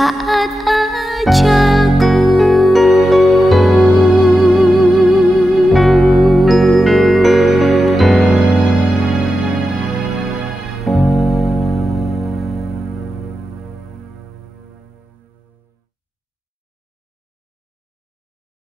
saat